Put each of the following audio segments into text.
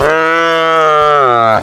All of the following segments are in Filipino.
Ah.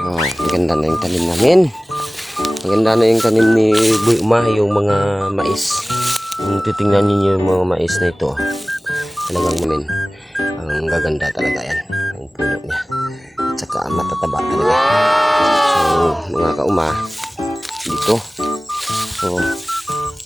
Oh, maganda na yung tanim namin. Maganda na yung tanim ni Buy yung mga mais. Kung titingnan niyo yung mga mais na ito, talagang namin. Ang gaganda talaga yan. Ang puno niya. At saka matataba talaga. So, mga kauma, dito. So,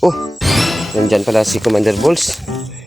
oh, nandyan pala si Commander Balls.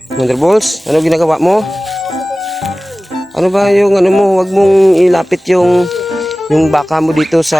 Commander Balls, ano ginagawa mo? Ano ba yung ano mo, wag mong ilapit yung yung baka mo dito sa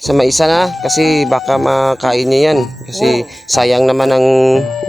sa maisa na kasi baka makain niya yan kasi sayang naman ang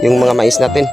yung mga mais natin.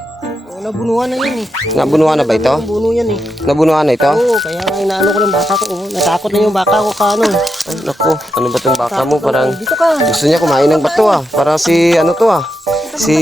Oh, nabunuhan na yan eh. Nabunuhan na ba ito? Nabuno yan eh. Nabunuhan na ito? Oo, kaya nga inaano ko ng baka ko. Oh. Natakot na yung baka ko ka ano. Ay, naku, ano ba tong baka mo? Parang Dito ka. gusto niya kumain ng bato ah. Parang si ano to ah. Si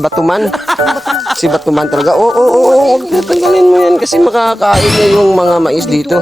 Batuman. Si Batuman talaga. Oo, oo, oo, oo. Huwag tatanggalin mo yan kasi makakain niya yung mga mais dito.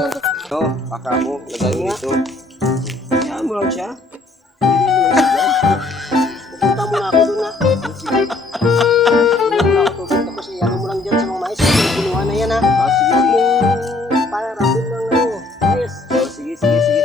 Ito, baka mo. Lagay mo dito. Kaya mo lang siya. Pupunta muna ako doon na. Hindi muna ako tutunta kasi ano mo lang dyan sa mga mais. Nabunuhan na yan ha. Ah, sige, Huwag sige. mong pararapin ng ano. Yes. Oh, sige, sige, sige.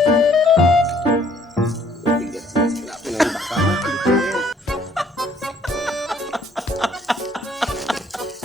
Tigat, sige, sige. Ako na yung baka mo. Dito na yan.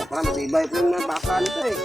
Parang matibay po yung mga baka nito eh.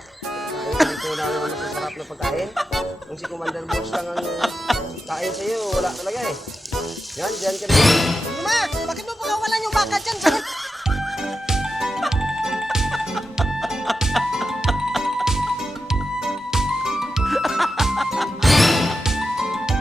Diba? Sarap. Kain dito na naman sa sarap na pagkain. Kung si Commander Boss lang ang kain sa'yo, wala talaga eh. Yan, dyan ka na. Ma, bakit mo pagawalan yung baka dyan? Sakit.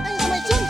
Ay, kamay dyan.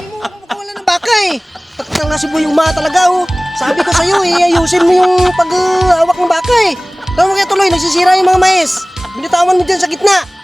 Hindi mo pagawalan ng baka eh. Takot nga si Boy yung ma talaga oh. Sabi ko sa'yo eh, ayusin mo yung pag-awak ng baka eh. Tama kaya tuloy, nagsisira yung mga mais. Binitawan mo dyan sa gitna.